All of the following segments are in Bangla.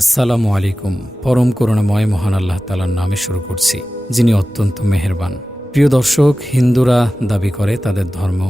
আসসালামু আলাইকুম। পরম করুণাময় মহান আল্লাহ তালার নামে শুরু করছি, যিনি অত্যন্ত মেহেরবান। প্রিয় দর্শক, হিন্দুরা দাবি করে তাদের ধর্ম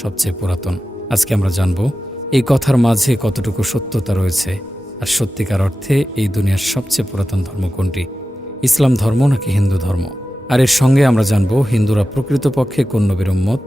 সবচেয়ে পুরাতন। আজকে আমরা জানব, এই কথার মাঝে কতটুকু সত্যতা রয়েছে আর সত্যিকার অর্থে এই দুনিয়ার সবচেয়ে পুরাতন ধর্ম কোনটি? ইসলাম ধর্ম নাকি হিন্দু ধর্ম? আর এর সঙ্গে আমরা জানব, হিন্দুরা প্রকৃতপক্ষে কোন নবীর উম্মত?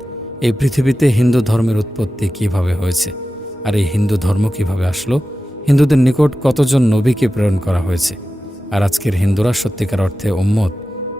এই পৃথিবীতে হিন্দু ধর্মের উৎপত্তি কীভাবে হয়েছে? আর এই হিন্দু ধর্ম কীভাবে আসলো? হিন্দুদের নিকট কতজন নবীকে প্রেরণ করা হয়েছে? আর আজকের হিন্দুরা সত্যিকার অর্থে উম্মত।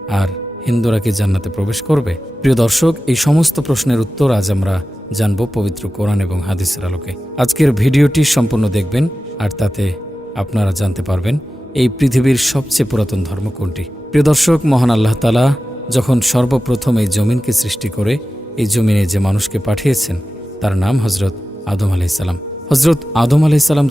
আর হিন্দুরা কি জান্নাতে প্রবেশ করবে? প্রিয় দর্শক, এই সমস্ত প্রশ্নের উত্তর আজ আমরা জানব পবিত্র কোরআন এবং হাদিসের আলোকে। আজকের ভিডিওটি সম্পূর্ণ দেখবেন, আর তাতে আপনারা জানতে পারবেন এই পৃথিবীর সবচেয়ে পুরাতন ধর্ম কোনটি। প্রিয় দর্শক, মহান আল্লাহ তালা যখন সর্বপ্রথম এই জমিনকে সৃষ্টি করে, এই জমিনে যে মানুষকে পাঠিয়েছেন, তার নাম হজরত আদম আলাইসাল্লাম হজরত আদম আলাইসাল্লাম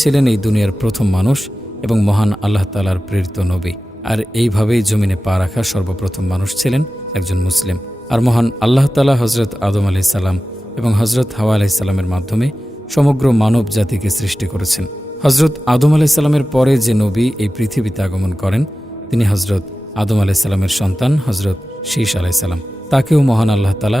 ছিলেন এই দুনিয়ার প্রথম মানুষ এবং মহান আল্লাহ তালার প্রেরিত নবী। আর এইভাবেই জমিনে পা রাখা সর্বপ্রথম মানুষ ছিলেন একজন মুসলিম। আর মহান আল্লাহ তালা হজরত আদম আলাইসাল্লাম এবং হজরত হাওয়া আলাইসাল্লামের মাধ্যমে সমগ্র মানব জাতিকে সৃষ্টি করেছেন। হজরত আদম আলাইসাল্লামের পরে যে নবী এই পৃথিবীতে আগমন করেন, তিনি হজরত আদম আলাইসাল্লামের সন্তান হজরত শীষ আলাইসাল্লাম তাকেও মহান আল্লাহ তালা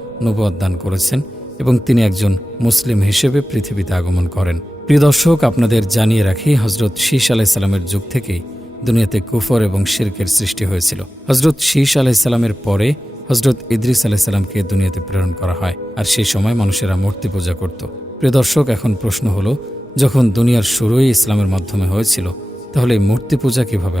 নবুয়াদ দান করেছেন। এবং তিনি একজন মুসলিম হিসেবে পৃথিবীতে আগমন করেন। প্রিয় দর্শক, আপনাদের জানিয়ে রাখি হজরত শীষ আলাইসাল্লামের যুগ থেকেই দুনিয়াতে কুফর এবং শিরকের সৃষ্টি হয়েছিল। হজরত শীষ আলাইসাল্লামের পরে হজরত ইদ্রিস আলাইসাল্লামকে দুনিয়াতে প্রেরণ করা হয় আর সেই সময় মানুষেরা মূর্তি পূজা করত। প্রিয় দর্শক, এখন প্রশ্ন হলো, যখন দুনিয়ার শুরুই ইসলামের মাধ্যমে হয়েছিল, তাহলে মূর্তি পূজা কীভাবে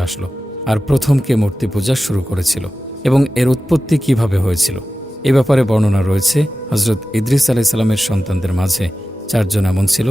আসলো? আর প্রথম কে মূর্তি পূজা শুরু করেছিল? এবং এর উৎপত্তি কীভাবে হয়েছিল? এ ব্যাপারে বর্ণনা রয়েছে হজরত ইদ্রিস আলাইসাল্লামের সন্তানদের মাঝে চারজন এমন ছিল,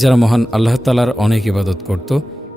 যারা মহান আল্লাহ তালার অনেক ইবাদত করত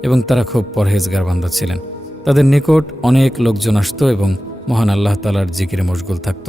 এবং তারা খুব পরহেজগার বান্দা ছিলেন। তাদের নিকট অনেক লোকজন আসত এবং মহান আল্লাহ তালার জিকিরে মশগুল থাকত।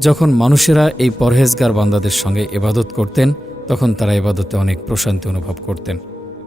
যখন মানুষেরা এই পরহেজগার বান্দাদের সঙ্গে ইবাদত করতেন, তখন তারা ইবাদতে অনেক প্রশান্তি অনুভব করতেন।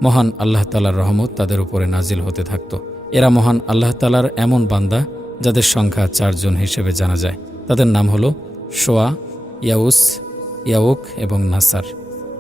মহান আল্লাহ তালার রহমত তাদের উপরে নাজিল হতে থাকত। এরা মহান আল্লাহ তালার এমন বান্দা যাদের সংখ্যা চারজন হিসেবে জানা যায়। তাদের নাম হলো শোয়া, ইয়াউস, ইয়াউক এবং নাসার।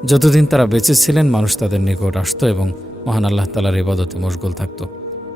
যতদিন তারা বেঁচে ছিলেন, মানুষ তাদের নিকট আসত এবং মহান আল্লাহ তালার ইবাদতে মশগুল থাকত।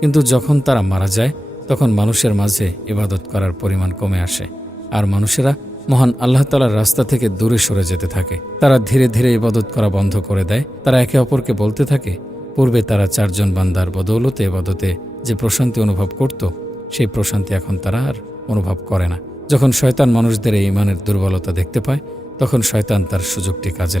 কিন্তু যখন তারা মারা যায়, তখন মানুষের মাঝে ইবাদত করার পরিমাণ কমে আসে। আর মানুষেরা মহান আল্লাহ তালার রাস্তা থেকে দূরে সরে যেতে থাকে। তারা ধীরে ধীরে ইবাদত করা বন্ধ করে দেয়। তারা একে অপরকে বলতে থাকে, পূর্বে তারা চারজন বান্দার বদৌলতে ইবাদতে যে প্রশান্তি অনুভব করত, সেই প্রশান্তি এখন তারা আর অনুভব করে না। যখন শয়তান মানুষদের এই ইমানের দুর্বলতা দেখতে পায়, তখন শয়তান তার সুযোগটি কাজে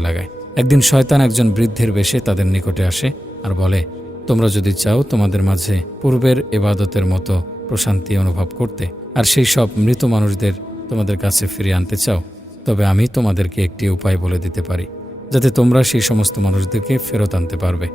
লাগায়। একদিন শয়তান একজন বৃদ্ধের বেশে তাদের নিকটে আসে আর বলে, তোমরা যদি চাও তোমাদের মাঝে পূর্বের এবাদতের মতো প্রশান্তি অনুভব করতে, আর সেই সব মৃত মানুষদের তোমাদের কাছে ফিরিয়ে আনতে চাও, তবে আমি তোমাদেরকে একটি উপায় বলে দিতে পারি, যাতে তোমরা সেই সমস্ত মানুষদেরকে ফেরত আনতে পারবে,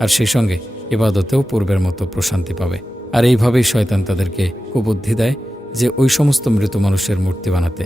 আর সেই সঙ্গে এবাদতেও পূর্বের মতো প্রশান্তি পাবে। আর এইভাবেই শয়তান তাদেরকে কুবুদ্ধি দেয় যে ওই সমস্ত মৃত মানুষের মূর্তি বানাতে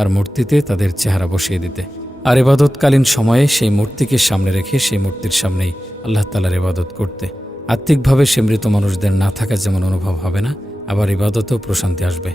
আর মূর্তিতে তাদের চেহারা বসিয়ে দিতে। আর এবাদতকালীন সময়ে সেই মূর্তিকে সামনে রেখে সেই মূর্তির সামনেই আল্লাহ তালার ইবাদত করতে। আত্মিকভাবে সে মৃত মানুষদের না থাকা যেমন অনুভব হবে না, আবার ইবাদতেও প্রশান্তি আসবে।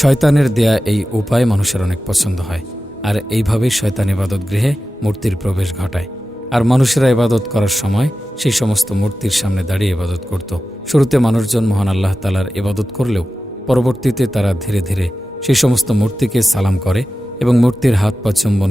শয়তানের দেয়া এই উপায় মানুষের অনেক পছন্দ হয়, আর এইভাবেই শয়তান ইবাদত গৃহে মূর্তির প্রবেশ ঘটায়। আর মানুষেরা ইবাদত করার সময় সেই সমস্ত মূর্তির সামনে দাঁড়িয়ে ইবাদত করত। শুরুতে মানুষজন মহান আল্লাহ তালার ইবাদত করলেও পরবর্তীতে তারা ধীরে ধীরে সেই সমস্ত মূর্তিকে সালাম করে এবং মূর্তির হাত পা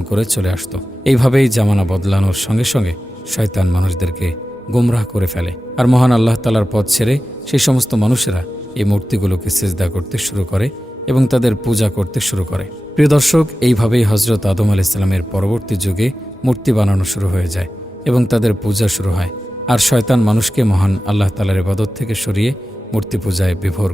করে চলে আসত। এইভাবেই জামানা বদলানোর সঙ্গে সঙ্গে শয়তান মানুষদেরকে গুমরাহ করে ফেলে আর মহান আল্লাহ তালার পথ ছেড়ে সেই সমস্ত মানুষেরা এই মূর্তিগুলোকে সেজদা করতে শুরু করে এবং তাদের পূজা করতে শুরু করে। প্রিয় দর্শক, এইভাবেই হজরত আদম আলাইসাল্লামের পরবর্তী যুগে মূর্তি বানানো শুরু হয়ে যায় এবং তাদের পূজা শুরু হয় আর শয়তান মানুষকে মহান আল্লাহ তালার ইবাদত থেকে সরিয়ে মূর্তি পূজায় বিভোর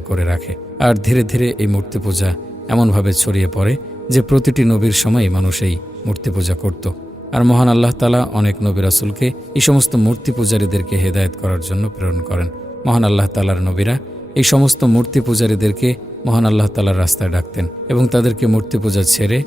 করে রাখে। আর ধীরে ধীরে এই মূর্তি পূজা এমনভাবে ছড়িয়ে পড়ে যে প্রতিটি নবীর সময় মানুষ এই মূর্তি পূজা করত। আর মহান আল্লাহ তালা অনেক নবী রাসুলকে এই সমস্ত মূর্তি পূজারীদেরকে হেদায়ত করার জন্য প্রেরণ করেন। মহান আল্লাহ তালার নবীরা এই সমস্ত মূর্তি পূজারীদেরকে মহান আল্লাহ তালার রাস্তায় ডাকতেন এবং তাদেরকে মূর্তি পূজা ছেড়ে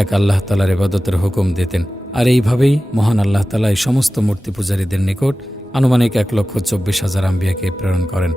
এক আল্লাহ তালার ইবাদতের হুকুম দিতেন। আর এইভাবেই মহান আল্লাহ তালা এই সমস্ত মূর্তি পূজারীদের নিকট আনুমানিক এক লক্ষ চব্বিশ হাজার আম্বিয়াকে প্রেরণ করেন।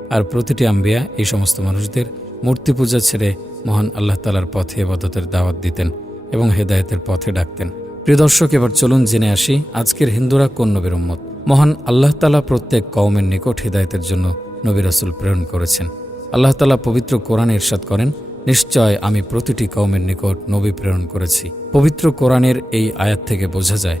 আর প্রতিটি আম্বিয়া এই সমস্ত মানুষদের মূর্তি পূজা ছেড়ে মহান আল্লাহ তালার পথে এবাদতের দাওয়াত দিতেন এবং হেদায়েতের পথে ডাকতেন। প্রিয় দর্শক, এবার চলুন জেনে আসি আজকের হিন্দুরা কোন নবীর উম্মত। মহান আল্লাহ তালা প্রত্যেক কওমের নিকট হেদায়েতের জন্য নবী রাসুল প্রেরণ করেছেন। আল্লাহ তালা পবিত্র কোরআনে ইরশাদ করেন, নিশ্চয় আমি প্রতিটি কওমের নিকট নবী প্রেরণ করেছি। পবিত্র কোরআনের এই আয়াত থেকে বোঝা যায়,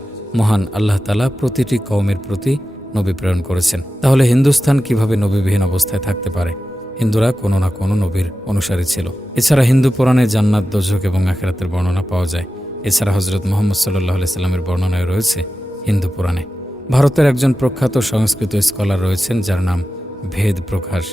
মহান আল্লাহ তালা প্রতিটি কওমের প্রতি নবী প্রেরণ করেছেন। তাহলে হিন্দুস্তান কীভাবে নবীবিহীন অবস্থায় থাকতে পারে? হিন্দুরা কোনো না কোনো নবীর অনুসারী ছিল। এছাড়া হিন্দু পুরাণে জান্নাত, দোজক এবং আখেরাতের বর্ণনা পাওয়া যায়। এছাড়া হজরত মোহাম্মদ সাল্লাহ সাল্লামের বর্ণনায় রয়েছে হিন্দু পুরাণে। ভারতের একজন প্রখ্যাত সংস্কৃত স্কলার রয়েছেন যার নাম ভেদ প্রকাশ।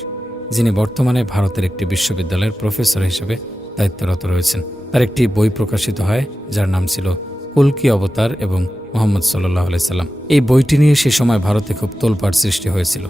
যিনি বর্তমানে ভারতের একটি বিশ্ববিদ্যালয়ের প্রফেসর হিসেবে দায়িত্বরত রয়েছেন। তার একটি বই প্রকাশিত হয়, যার নাম ছিল কুলকি অবতার এবং মোহাম্মদ সাল্লাহ সাল্লাম। এই বইটি নিয়ে সে সময় ভারতে খুব তোলপাড় সৃষ্টি হয়েছিল।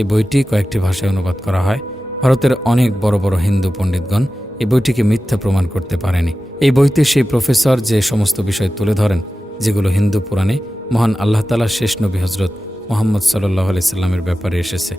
এই বইটি কয়েকটি ভাষায় অনুবাদ করা হয়। ভারতের অনেক বড় বড় হিন্দু পণ্ডিতগণ এই বইটিকে মিথ্যা প্রমাণ করতে পারেনি। এই বইতে সেই প্রফেসর যে সমস্ত বিষয় তুলে ধরেন, যেগুলো হিন্দু পুরাণে মহান আল্লাহ তালা শেষ নবী হজরত মোহাম্মদ সাল্লাহ সাল্লামের ব্যাপারে এসেছে।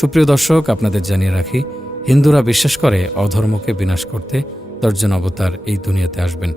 সুপ্রিয় দর্শক, আপনাদের জানিয়ে রাখি, হিন্দুরা বিশ্বাস করে অধর্মকে বিনাশ করতে দশজন অবতার এই দুনিয়াতে আসবেন।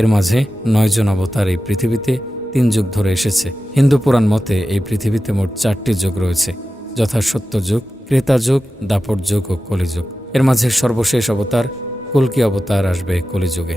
এর মাঝে নয়জন অবতার এই পৃথিবীতে তিন যুগ ধরে এসেছে। হিন্দু পুরাণ মতে এই পৃথিবীতে মোট চারটি যুগ রয়েছে যথা সত্য যুগ, ক্রেতা যুগ দাপট যুগ ও কলিযুগ। এর মাঝে সর্বশেষ অবতার, কলকি অবতার আসবে কলিযুগে,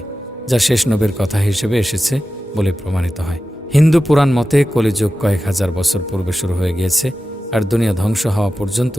যা শেষ নবীর কথা হিসেবে এসেছে বলে প্রমাণিত হয়। হিন্দু পুরাণ মতে কলিযুগ কয়েক হাজার বছর পূর্বে শুরু হয়ে গিয়েছে আর দুনিয়া ধ্বংস হওয়া পর্যন্ত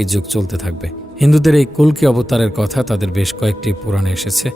এই যুগ চলতে থাকবে। হিন্দুদের এই কলকি অবতারের কথা তাদের বেশ কয়েকটি পুরাণে এসেছে।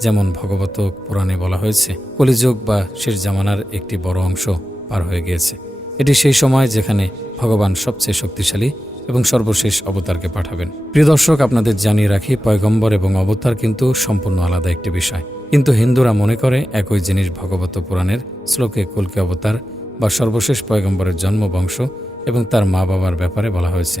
যেমন ভগবত পুরাণে বলা হয়েছে, কলিযুগ বা শেষ জামানার একটি বড় অংশ পার হয়ে গিয়েছে। এটি সেই সময় যেখানে ভগবান সবচেয়ে শক্তিশালী এবং সর্বশেষ অবতারকে পাঠাবেন। প্রিয় দর্শক, আপনাদের জানিয়ে রাখি, পয়গম্বর এবং অবতার কিন্তু সম্পূর্ণ আলাদা একটি বিষয়। কিন্তু হিন্দুরা মনে করে একই জিনিস ভগবত পুরাণের শ্লোকে কলকি অবতার বা সর্বশেষ পয়গম্বরের জন্মবংশ এবং তার মা বাবার ব্যাপারে বলা হয়েছে।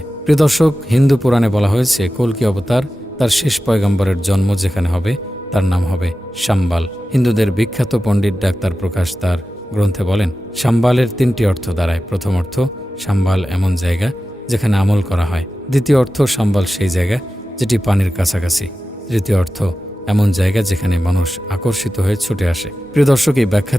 প্রিয় দর্শক, হিন্দু পুরাণে বলা হয়েছে, কলকি অবতার তার শেষ পয়গম্বরের জন্ম যেখানে হবে তার নাম হবে সাম্বাল হিন্দুদের বিখ্যাত পণ্ডিত ডাক্তার প্রকাশ তার গ্রন্থে বলেন সাম্বালের তিনটি অর্থ দাঁড়ায়। প্রথম অর্থ সাম্বাল এমন জায়গা যেখানে আমল করা হয়। দ্বিতীয় অর্থ সাম্বাল সেই জায়গা যেটি পানির কাছাকাছি। তৃতীয় অর্থ, এমন জায়গা যেখানে মানুষ আকর্ষিত হয়ে ছুটে আসে। প্রিয় দর্শক, এই ব্যাখ্যা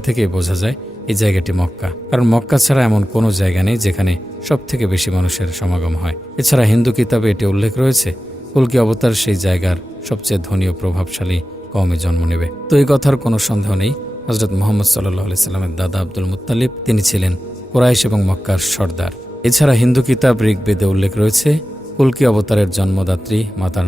থেকে বোঝা যায় এই জায়গাটি মক্কা। কারণ মক্কা ছাড়া এমন কোনো জায়গা নেই যেখানে সব থেকে বেশি মানুষের সমাগম হয়। এছাড়া হিন্দু কিতাবে এটি উল্লেখ রয়েছে। কলকি অবতার সেই জায়গার সবচেয়ে ধনী ও প্রভাবশালী কমে জন্ম নেবে। তো এই কথার কোনো সন্দেহ নেই। হজরত মোহাম্মদ সাল্লাহ সাল্লামের দাদা আব্দুল মুত্তালিব, তিনি ছিলেন কোরাইশ এবং মক্কার সর্দার। এছাড়া হিন্দু কিতাব ঋগ্বেদে উল্লেখ রয়েছে কলকি অবতারের জন্মদাত্রী, মাতার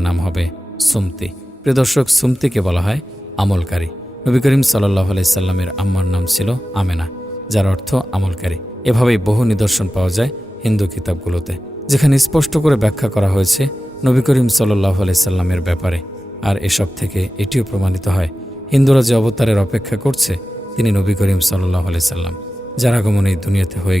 নাম হবে সুমতি। প্রিয় দর্শক, সুমতিকে বলা হয় আমলকারী। নবী করিম সাল্লাহ আলাইসাল্লামের আম্মার নাম ছিল আমেনা, যার অর্থ আমলকারী। এভাবেই বহু নিদর্শন পাওয়া যায় হিন্দু কিতাবগুলোতে, যেখানে স্পষ্ট করে ব্যাখ্যা করা হয়েছে নবী করিম সাল্লাহ আলাইসাল্লামের ব্যাপারে। আর এসব থেকে এটিও প্রমাণিত হয়। হিন্দুরা যে অবতারের অপেক্ষা করছে, তিনি নবী করিম সাল্লাহ আলি সাল্লাম। যার আগমন এই দুনিয়াতে হয়ে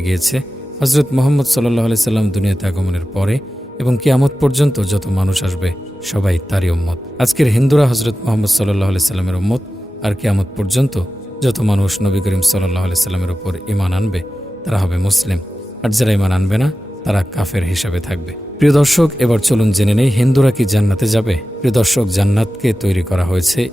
গিয়েছে। হজরত মোহাম্মদ সাল্লাহ আলি সাল্লাম দুনিয়াতে আগমনের পরে এবং কিয়ামত পর্যন্ত যত মানুষ আসবে, সবাই তারই উম্মত। আজকের হিন্দুরা হজরত মোহাম্মদ সাল্লাহ আলি সাল্লামের উম্মত। আর কিয়ামত পর্যন্ত যত মানুষ নবী করিম সাল্লাহ আলি সাল্লামের উপর ইমান আনবে, তারা হবে মুসলিম। আর যারা ইমান আনবে না, তারা কাফের হিসাবে থাকবে। প্রিয় দর্শক, এবার চলুন জেনে নেই হিন্দুরা কি জান্নাতে যাবে? প্রিয় দর্শক, জান্নাতকে তৈরি করা হয়েছে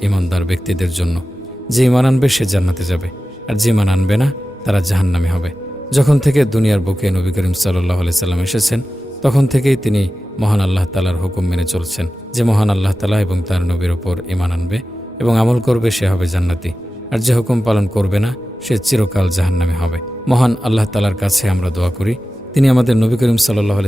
ইমানদার ব্যক্তিদের জন্য। যে ইমান আনবে, সে জান্নাতে যাবে। আর যে ইমান আনবে না, তারা জাহান্নামে হবে। যখন থেকে দুনিয়ার বুকে নবী করিম সাল্লাহ সাল্লাম এসেছেন, তখন থেকেই তিনি মহান আল্লাহ তালার হুকুম মেনে চলছেন যে মহান আল্লাহ তালা এবং তার নবীর ওপর ইমান আনবে এবং আমল করবে, সে হবে জান্নাতি। আর যে হুকুম পালন করবে না, সে চিরকাল জাহান্নামে হবে। মহান আল্লাহ তালার কাছে আমরা দোয়া করি তিনি আমাদের নবী করিম সাল্লাহ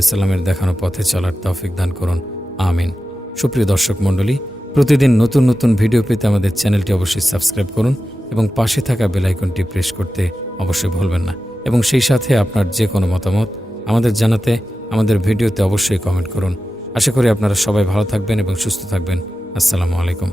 সাল্লামের দেখানো পথে চলার তৌফিক দান করুন। আমিন। সুপ্রিয় দর্শক মণ্ডলী, প্রতিদিন নতুন নতুন ভিডিও পেতে আমাদের চ্যানেলটি অবশ্যই সাবস্ক্রাইব করুন এবং পাশে থাকা বেলাইকনটি প্রেস করতে অবশ্যই ভুলবেন না। এবং সেই সাথে আপনার যে কোনো মতামত আমাদের জানাতে, আমাদের ভিডিওতে অবশ্যই কমেন্ট করুন। আশা করি আপনারা সবাই ভালো থাকবেন এবং সুস্থ থাকবেন। আসসালামু আলাইকুম।